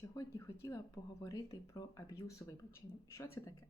Сьогодні хотіла поговорити про аб'юз вибачення. Що це таке?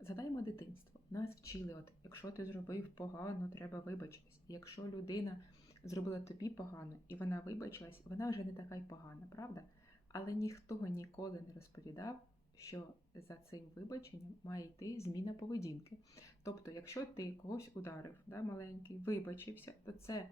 Згадаємо дитинство. Нас вчили, от якщо ти зробив погано, треба вибачитись. Якщо людина зробила тобі погано і вона вибачилась, вона вже не така й погана, правда? Але ніхто ніколи не розповідав, що за цим вибаченням має йти зміна поведінки. Тобто, якщо ти когось ударив, да, маленький, вибачився, то це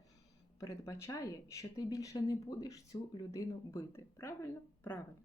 передбачає, що ти більше не будеш цю людину бити. Правильно? Правильно.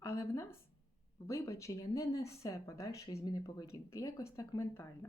Але в нас вибачення не несе подальшої зміни поведінки, якось так ментально.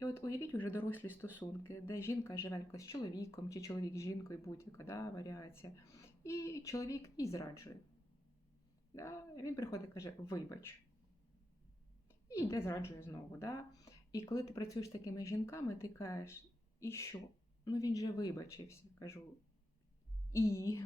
І от уявіть уже дорослі стосунки, де жінка живе якось з чоловіком, чи чоловік з жінкою, будь-яка да, варіація, і чоловік і зраджує. Да? Він приходить і каже, вибач. І йде зраджує знову. Да? І коли ти працюєш з такими жінками, ти кажеш, і що? Ну він же вибачився. Кажу. І.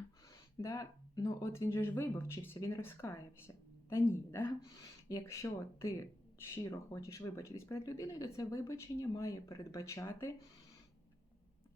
Да? Ну от він же ж вибачився, він розкаявся. Та ні, да? якщо ти щиро хочеш вибачитись перед людиною, то це вибачення має передбачати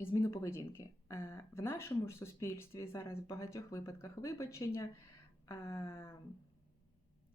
зміну поведінки. Е, В нашому ж суспільстві зараз в багатьох випадках вибачення е,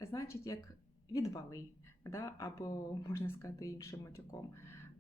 значить як відвали, да? або можна сказати іншим матюком.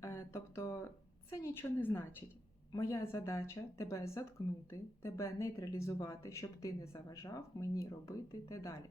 Е, Тобто це нічого не значить. Моя задача тебе заткнути, тебе нейтралізувати, щоб ти не заважав мені робити те далі.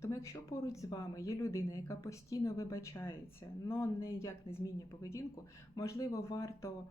Тому, якщо поруч з вами є людина, яка постійно вибачається, але ніяк не змінює поведінку, можливо, варто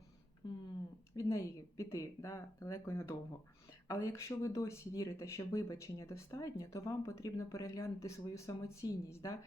від неї піти да, далеко і надовго. Але якщо ви досі вірите, що вибачення достатньо, то вам потрібно переглянути свою самоцінність, да?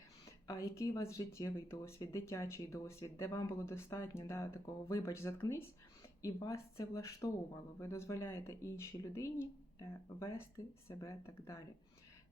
а який у вас життєвий досвід, дитячий досвід, де вам було достатньо да, такого вибач, заткнись, і вас це влаштовувало. Ви дозволяєте іншій людині е, вести себе так далі.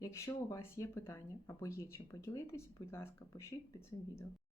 Якщо у вас є питання або є чим поділитись, будь ласка, пишіть під цим відео.